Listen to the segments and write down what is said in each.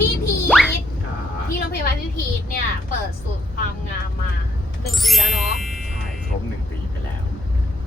พี่พีทอ่าที่โรงพยาบาลพี่พีทเนี่ย เปิดสูตรความงามมาหนึ่งปีแล้วเนาะใช่ครบหนึ่งปีไปแล้ว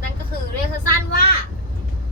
นั่นก็คือเรียกสั้นๆว่า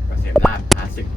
เกษมราชพลาสติก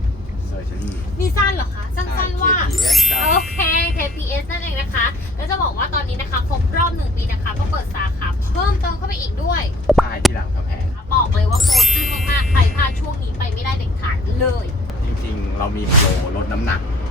เซอร์เจอรี่มีสั้นเหรอคะ สั้นๆว่า KPS ครับ โอเค KPS นั่นเองนะคะ แล้วจะบอกว่าตอนนี้นะคะครบรอบหนึ่งปีนะคะ ก็เปิดสาขาเพิ่มเติมเข้าไปอีกด้วย ใช่ที่หลังกำแพงบอกเลยว่าโปรจึ้งมากๆ ใครพลาดช่วงนี้ไปไม่ได้เด็ดขาดเลย จริงๆ เรามีโปรลดน้ำหนักที่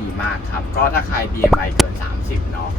ดีมากครับ ก็ถ้าใคร BMI เกิน 30 เนาะ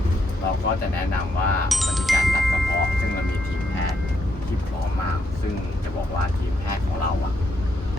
เราก็จะแนะนำว่ามันมีการตัดกระเพาะ ซึ่งเรามีทีมแพทย์ที่พร้อมมาก ซึ่งจะบอกว่าทีมแพทย์ของเราอะ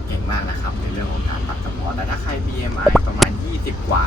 เก่งมากนะครับ ในเรื่องของการตัดกระเพาะแต่ถ้าใคร BMI ประมาณ 20 กว่า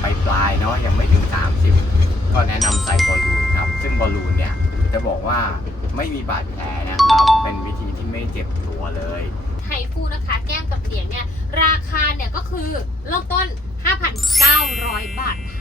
ไปปลายเนาะยังไม่ถึง 30 ก็แนะนำใส่บอลลูนครับ ซึ่งบอลลูนเนี่ยจะบอกว่าไม่มีบาดแผลนะครับ เป็นวิธีที่ไม่เจ็บตัวเลยไฮฟูนะคะ แก้มกับเหลียงเนี่ยราคาเนี่ยก็คือเริ่ม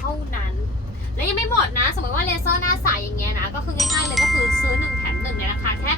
เท่านั้น และยังไม่หมดนะ สมมติว่าเลเซอร์หน้าใสอย่างเงี้ยนะ ก็คือง่ายๆเลยก็คือซื้อ 1 แถม1ในราคาแค่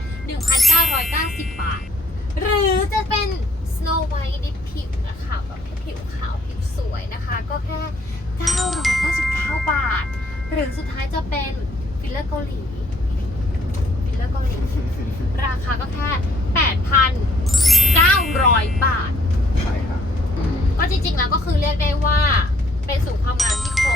1,990 บาท หรือจะเป็น Snow White ดิผิวนะคะแบบผิวขาวผิวสวยนะคะ ก็แค่ 999 บาท หรือสุดท้ายจะเป็นฟิลเลอร์เกาหลีฟิลเลอร์เกาหลีราคาก็แค่8,900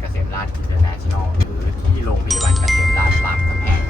เกษมราชอินเตอร์เนชั่นแนลหรือที่โรงพยาบาลเกษมราชรามคำแหง